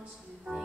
loves you.